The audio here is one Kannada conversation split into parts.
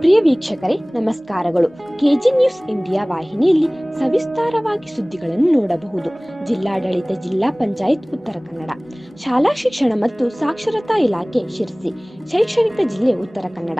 ಪ್ರಿಯ ವೀಕ್ಷಕರೇ, ನಮಸ್ಕಾರಗಳು. ಕೆಜಿ ನ್ಯೂಸ್ ಇಂಡಿಯಾ ವಾಹಿನಿಯಲ್ಲಿ ಸವಿಸ್ತಾರವಾಗಿ ಸುದ್ದಿಗಳನ್ನು ನೋಡಬಹುದು. ಜಿಲ್ಲಾಡಳಿತ ಜಿಲ್ಲಾ ಪಂಚಾಯತ್ ಉತ್ತರ ಕನ್ನಡ. ಶಾಲಾ ಶಿಕ್ಷಣ ಮತ್ತು ಸಾಕ್ಷರತಾ ಇಲಾಖೆ ಶಿರಸಿ, ಶೈಕ್ಷಣಿಕ ಜಿಲ್ಲೆ ಉತ್ತರ ಕನ್ನಡ.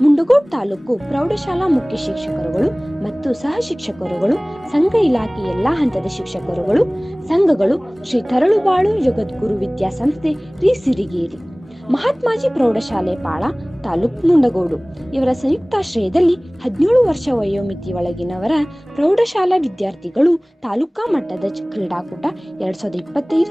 ಮುಂಡಗೋಡ್ ತಾಲೂಕು ಪ್ರೌಢಶಾಲಾ ಮುಖ್ಯ ಶಿಕ್ಷಕರುಗಳು ಮತ್ತು ಸಹ ಶಿಕ್ಷಕರುಗಳು, ಸಂಘ ಇಲಾಖೆ ಎಲ್ಲಾ ಹಂತದ ಶಿಕ್ಷಕರುಗಳು, ಸಂಘಗಳು ಶ್ರೀ ತರಳುಬಾಳು ಜಗದ್ಗುರು ವಿದ್ಯಾಸಂಸ್ಥೆ ಶ್ರೀ ಸಿರಿಗೇರಿ. ಮಹಾತ್ಮಾಜಿ ಪ್ರೌಢಶಾಲೆ ಪಾಳ ತಾಲೂಕ್ ಮುಂಡಗೋಡು. ಇವರ ಸಂಯುಕ್ತಾಶ್ರಯದಲ್ಲಿ ಹದಿನೇಳು ವರ್ಷ ವಯೋಮಿತಿ ಒಳಗಿನವರ ಪ್ರೌಢಶಾಲಾ ವಿದ್ಯಾರ್ಥಿಗಳು ತಾಲೂಕಾ ಮಟ್ಟದ ಕ್ರೀಡಾಕೂಟ ಎರಡ್ ಸಾವಿರದ ಇಪ್ಪತ್ತೈದು,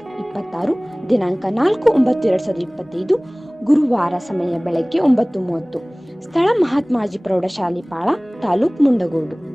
ಇಪ್ಪತ್ತಾರು, ದಿನಾಂಕ ನಾಲ್ಕು, ಒಂಬತ್ತು, ಎರಡ್ ಸಾವಿರದ ಇಪ್ಪತ್ತೈದು, ಗುರುವಾರ ಸಮಯ ಬೆಳಗ್ಗೆ ಒಂಬತ್ತು ಮೂವತ್ತು. ಸ್ಥಳ ಮಹಾತ್ಮಾಜಿ ಪ್ರೌಢಶಾಲೆ ಪಾಳ ತಾಲೂಕ್ ಮುಂಡಗೋಡು.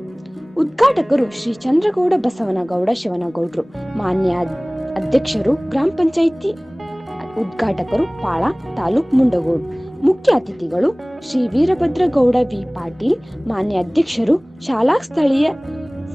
ಉದ್ಘಾಟಕರು ಶ್ರೀ ಚಂದ್ರಗೌಡ ಬಸವನಗೌಡ ಶಿವನಗೌಡರು. ಮಾನ್ಯ ಅಧ್ಯಕ್ಷರು ಗ್ರಾಮ ಪಂಚಾಯಿತಿ ಉದ್ಘಾಟಕರು ಪಾಳ ತಾಲೂಕ್ ಮುಂಡಗೋಡ್. ಮುಖ್ಯ ಅತಿಥಿಗಳು ಶ್ರೀ ವೀರಭದ್ರಗೌಡ ವಿ ಪಾಟೀಲ್, ಮಾನ್ಯ ಅಧ್ಯಕ್ಷರು, ಶಾಲಾ ಸ್ಥಳೀಯ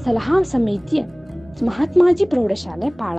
ಸಲಹಾ ಸಮಿತಿಯ ಮಹಾತ್ಮಾಜಿ ಪ್ರೌಢಶಾಲೆ ಪಾಳ.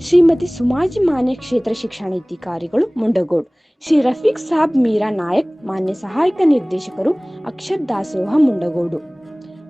ಶ್ರೀಮತಿ ಸುಮಾಜಿ ಮಾನ್ಯ ಕ್ಷೇತ್ರ ಶಿಕ್ಷಣಾಧಿಕಾರಿಗಳು ಮುಂಡಗೋಡ್. ಶ್ರೀ ರಫೀಕ್ ಸಾಬ್ ಮೀರಾ ನಾಯಕ್, ಮಾನ್ಯ ಸಹಾಯಕ ನಿರ್ದೇಶಕರು ಅಕ್ಷರ್ ದಾಸೋಹ ಮುಂಡಗೋಡು.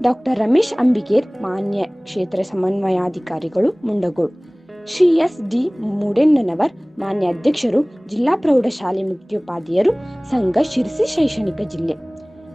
ಡಾಕ್ಟರ್ ರಮೇಶ್ ಅಂಬಿಗೇರ್, ಮಾನ್ಯ ಕ್ಷೇತ್ರ ಸಮನ್ವಯಾಧಿಕಾರಿಗಳು ಮುಂಡಗೋಡ್. ಶ್ರೀ ಎಸ್ ಡಿ ಮೂಡೆಣ್ಣನವರ್ ಮಾನ್ಯ ಅಧ್ಯಕ್ಷರು, ಜಿಲ್ಲಾ ಪ್ರೌಢಶಾಲೆ ಮುಖ್ಯೋಪಾಧ್ಯಾಯರು, ಸಂಘ ಶಿರಸಿ ಶೈಕ್ಷಣಿಕ ಜಿಲ್ಲೆ.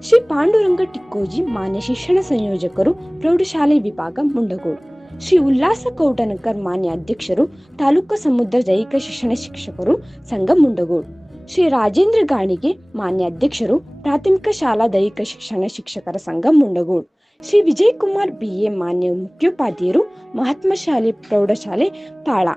ಶ್ರೀ ಪಾಂಡುರಂಗ ಟಿಕ್ಕೋಜಿ, ಮಾನ್ಯ ಶಿಕ್ಷಣ ಸಂಯೋಜಕರು, ಪ್ರೌಢಶಾಲೆ ವಿಭಾಗ ಮುಂಡಗೋಡು ಶ್ರೀ ಉಲ್ಲಾಸ ಕೌಟನಕರ್, ಮಾನ್ಯ ಅಧ್ಯಕ್ಷರು, ತಾಲೂಕು ಸಮುದ್ರ ದೈಹಿಕ ಶಿಕ್ಷಣ ಶಿಕ್ಷಕರು, ಸಂಘ ಮುಂಡಗೋಡು ಶ್ರೀ ರಾಜೇಂದ್ರ ಗಾಣಿಗೆ, ಮಾನ್ಯ ಅಧ್ಯಕ್ಷರು, ಪ್ರಾಥಮಿಕ ಶಾಲಾ ದೈಹಿಕ ಶಿಕ್ಷಣ ಶಿಕ್ಷಕರ ಸಂಘ ಮುಂಡಗೋಡು ಶ್ರೀ ವಿಜಯ್ ಕುಮಾರ್ ಬಿಎ ಮಾನ್ಯ ಮುಖ್ಯೋಪಾಧ್ಯಾಯರು, ಮಹಾತ್ಮ ಶಾಲೆ, ಪ್ರೌಢಶಾಲೆ, ಪಾಳ.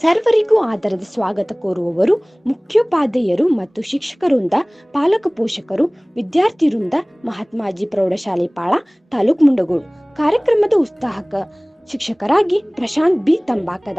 ಸರ್ವರಿಗೂ ಆಧಾರದ ಸ್ವಾಗತ ಕೋರುವವರು ಮುಖ್ಯೋಪಾಧ್ಯಾಯರು ಮತ್ತು ಶಿಕ್ಷಕರುಂದ, ಪಾಲಕ ಪೋಷಕರು ವಿದ್ಯಾರ್ಥಿ ವೃಂದ ಮಹಾತ್ಮಾಜಿ ಪ್ರೌಢಶಾಲೆ, ಪಾಳ, ತಾಲೂಕ್ ಮುಂಡಗೋಡು ಕಾರ್ಯಕ್ರಮದ ಉತ್ಸಾಹಕ ಶಿಕ್ಷಕರಾಗಿ ಪ್ರಶಾಂತ್ ಬಿ ತಂಬಾಕದ.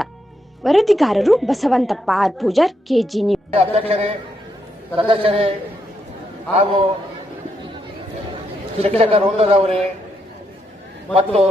ವರದಿಗಾರರು ಬಸವಂತಪ್ಪ ಆರ್ ಪೂಜಾರ್ ಕೆಜಿ ಹಾಗೂ ಶಿಕ್ಷಕ ವೃಂದದವರೇ ಮತ್ತು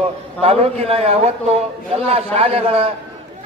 ತಾಲೂಕಿನ ಯಾವತ್ತು ಎಲ್ಲ ಶಾಲೆಗಳ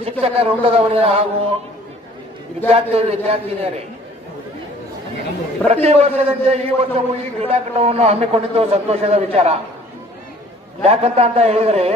ಶಿಕ್ಷಕ ವೃಂದದವರೇ ಹಾಗೂ ವಿದ್ಯಾರ್ಥಿ ವಿದ್ಯಾರ್ಥಿನಿಯರೇ. ಪ್ರತಿ ವರ್ಷದಂತೆ ಈ ವರ್ಷವೂ ಈ ಕ್ರೀಡಾಕೂಟವನ್ನು ಹಮ್ಮಿಕೊಂಡಿದ್ದು ಸಂತೋಷದ ವಿಚಾರ. ಯಾಕಂತ ಅಂತ ಹೇಳಿದರೆ,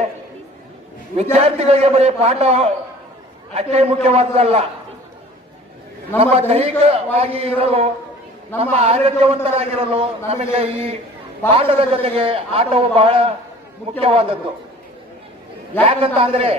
ವಿದ್ಯಾರ್ಥಿಗಳಿಗೆ ಬರೀ ಪಾಠ ಅಷ್ಟೇ ಮುಖ್ಯವಾದದಲ್ಲ. ನಮ್ಮ ದೈಹಿಕವಾಗಿ ಇರಲು, ನಮ್ಮ ಆರೋಗ್ಯವಂತರಾಗಿರಲು ನಮಗೆ ಈ ಪಾಠದ ಜೊತೆಗೆ ಆಟವು ಬಹಳ ಮುಖ್ಯವಾದದ್ದು. ಯಾಕಂತ ಅಂದ್ರೆ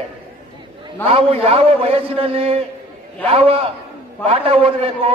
ನಾವು ಯಾವ ವಯಸ್ಸಿನಲ್ಲಿ ಯಾವ ಪಾಠ ಓದಬೇಕು,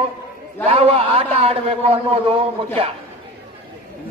ಯಾವ ಆಟ ಆಡಬೇಕು ಅನ್ನೋದು ಮುಖ್ಯ.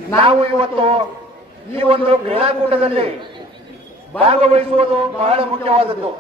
ನಾವು ಇವತ್ತು ಈ ಒಂದು ಕ್ರೀಡಾಕೂಟದಲ್ಲಿ ಭಾಗವಹಿಸುವುದು ಬಹಳ ಮುಖ್ಯವಾದದ್ದು.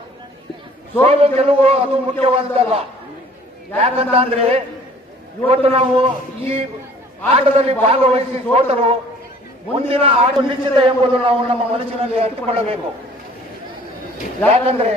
ಸೋಲು ಗೆಲುವು ಅದು ಮುಖ್ಯವಾದದ್ದಲ್ಲ. ಯಾಕಂತ ಅಂದ್ರೆ ಇವತ್ತು ನಾವು ಈ ಆಟದಲ್ಲಿ ಭಾಗವಹಿಸಿ ಸೋತರು ಮುಂದಿನ ಆಟ ನಿಶ್ಚಿತ ಎಂಬುದು ನಾವು ನಮ್ಮ ಮನಸ್ಸಿನಲ್ಲಿ ಅರಿತುಕೊಳ್ಳಬೇಕು. ಯಾಕಂದ್ರೆ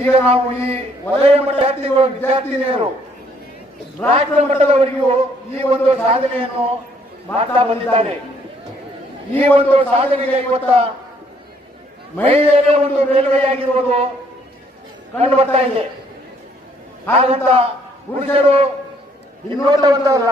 ಈಗ ನಾವು ಈ ವಲಯ ಮಟ್ಟಿರುವ ವಿದ್ಯಾರ್ಥಿನಿಯರು, ರಾಷ್ಟ್ರ ಮಟ್ಟದವರೆಗೂ ಈ ಒಂದು ಸಾಧನೆಯನ್ನು ಮಾಡ್ತಾ ಬಂದಿದ್ದಾರೆ. ಈ ಒಂದು ಸಾಧನೆಗೆ ಇವತ್ತ ಮಹಿಳೆಯರೇ ಒಂದು ಮೇಲುಗೈ ಆಗಿರುವುದು ಕಂಡು ಬರ್ತಾ ಇದೆ. ಹಾಗಂತ ಪುರುಷರು ಹಿನ್ನೋಟವಲ್ಲ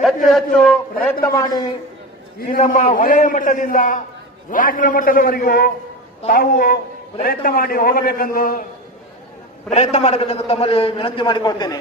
ಹೆಚ್ಚು ಹೆಚ್ಚು ಪ್ರಯತ್ನ ಮಾಡಿ ಈ ನಮ್ಮ ವಲಯ ಮಟ್ಟದಿಂದ ರಾಷ್ಟ್ರ ಮಟ್ಟದವರೆಗೂ ತಾವು ಪ್ರಯತ್ನ ಮಾಡಿ ಹೋಗಬೇಕೆಂದು ಪ್ರಯತ್ನ ಮಾಡಬೇಕೆಂದು ತಮ್ಮಲ್ಲಿ ವಿನಂತಿ ಮಾಡಿಕೊಳ್ತೇನೆ.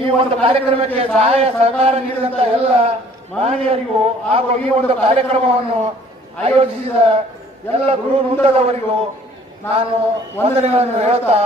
ಈ ಒಂದು ಕಾರ್ಯಕ್ರಮಕ್ಕೆ ಸಹಾಯ ಸಹಕಾರ ನೀಡಿದಂತ ಎಲ್ಲ ಮಹನೀಯರಿಗೂ ಹಾಗೂ ಈ ಒಂದು ಕಾರ್ಯಕ್ರಮವನ್ನು ಆಯೋಜಿಸಿದ ಎಲ್ಲ ಗುರು ವೃಂದದವರಿಗೂ ನಾನು ವಂದನೆಗಳನ್ನು ಹೇಳ್ತಾ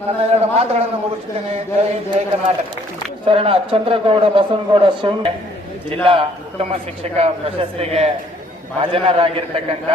ನನ್ನ ಎರಡು ಮಾತುಗಳನ್ನು ಮುಗಿಸುತ್ತೇನೆ. ಜೈ ಜಯ ಕರ್ನಾಟಕ. ಶರಣ ಚಂದ್ರಗೌಡ, ಬಸವನಗೌಡ ಶಿವಣ್ಣ ಜಿಲ್ಲಾ ಉತ್ತಮ ಶಿಕ್ಷಕ ಪ್ರಶಸ್ತಿಗೆ ಭಾಜನರಾಗಿರ್ತಕ್ಕಂಥ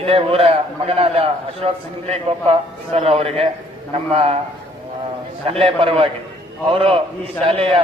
ಇದೇ ಊರ ಮಗನಾದ ಅಶೋಕ್ ಸಿಂಗ್ಲಿಗೊಪ್ಪ ಸರ್ ಅವರಿಗೆ ನಮ್ಮ ಶಾಲೆ ಪರವಾಗಿ. ಅವರು ಈ ಶಾಲೆಯ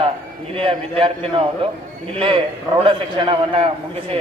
ಹಿರಿಯ ವಿದ್ಯಾರ್ಥಿನೂ ಅವರು ಇಲ್ಲಿ ಪ್ರೌಢ ಶಿಕ್ಷಣವನ್ನ ಮುಗಿಸಿ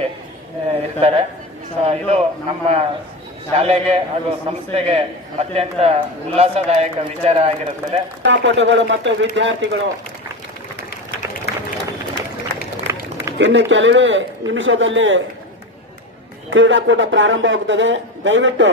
ಇರ್ತಾರೆ. ಸೊ ಇದು ನಮ್ಮ ಶಾಲೆಗೆ ಹಾಗೂ ಸಂಸ್ಥೆಗೆ ಅತ್ಯಂತ ಉಲ್ಲಾಸದಾಯಕ ವಿಚಾರ ಆಗಿರುತ್ತದೆ. ಮತ್ತು ವಿದ್ಯಾರ್ಥಿಗಳು ಇನ್ನು ಕೆಲವೇ ನಿಮಿಷದಲ್ಲಿ ಕ್ರೀಡಾಕೂಟ ಪ್ರಾರಂಭವಾಗುತ್ತದೆ. ದಯವಿಟ್ಟು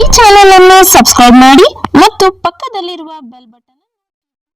ಈ ಚಾನೆಲ್ ಅನ್ನು ಸಬ್ಸ್ಕ್ರೈಬ್ ಮಾಡಿ ಮತ್ತು ಪಕ್ಕದಲ್ಲಿರುವ ಬೆಲ್ ಬಟನ್